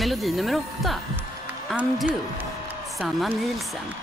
Melodi nummer åtta, Undo, Sanna Nielsen.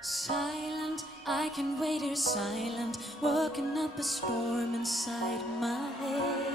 Silent, I can wait here silent, working up a storm inside my head.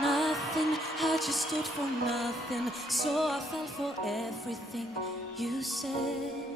Nothing, I just stood for nothing, so I fell for everything you said.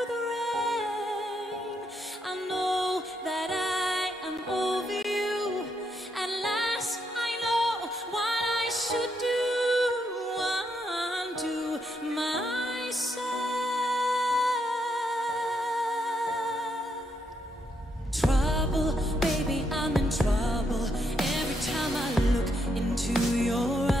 into your eyes.